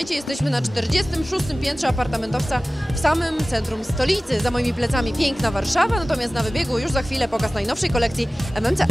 Witajcie, jesteśmy na 46. piętrze apartamentowca w samym centrum stolicy. Za moimi plecami piękna Warszawa, natomiast na wybiegu już za chwilę pokaz najnowszej kolekcji MMC.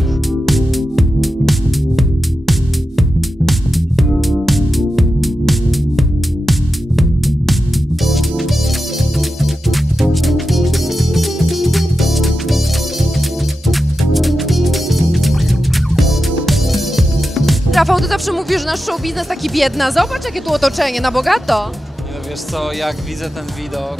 Rafał, ty zawsze mówisz, że nasz show biznes taki biedna. Zobacz, jakie tu otoczenie, na bogato. Nie no wiesz co, jak widzę ten widok,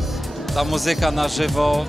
ta muzyka na żywo,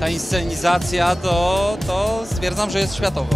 ta inscenizacja, to, to stwierdzam, że jest światowo.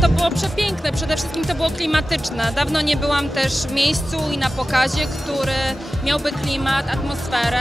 To było przepiękne, przede wszystkim to było klimatyczne. Dawno nie byłam też w miejscu i na pokazie, który miałby klimat, atmosferę.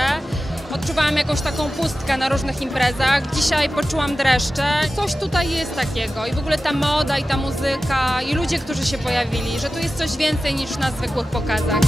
Odczuwałam jakąś taką pustkę na różnych imprezach. Dzisiaj poczułam dreszcze. Coś tutaj jest takiego i w ogóle ta moda i ta muzyka i ludzie, którzy się pojawili, że tu jest coś więcej niż na zwykłych pokazach.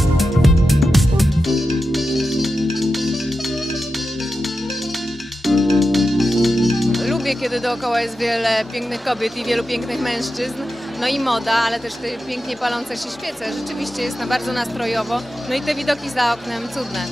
Lubię, kiedy dookoła jest wiele pięknych kobiet i wielu pięknych mężczyzn. No i moda, ale też te pięknie palące się świece. Rzeczywiście jest na bardzo nastrojowo. No i te widoki za oknem cudne.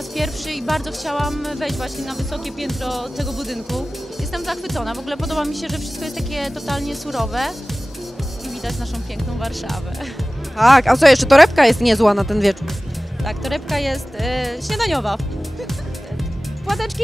Raz pierwszy i bardzo chciałam wejść właśnie na wysokie piętro tego budynku. Jestem zachwycona. W ogóle podoba mi się, że wszystko jest takie totalnie surowe i widać naszą piękną Warszawę. Tak, a co jeszcze, torebka jest niezła na ten wieczór. Tak, torebka jest e, śniadaniowa. Płateczki?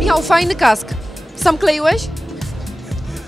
Michał, fajny kask. Sam kleiłeś?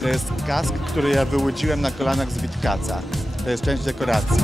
To jest kask, który ja wyłudziłem na kolanach z Witkaca. To jest część dekoracji.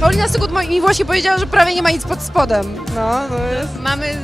Paulina Sygut mi właśnie powiedziała, że prawie nie ma nic pod spodem. No, to jest... Mamy,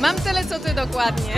mam tyle co ty dokładnie.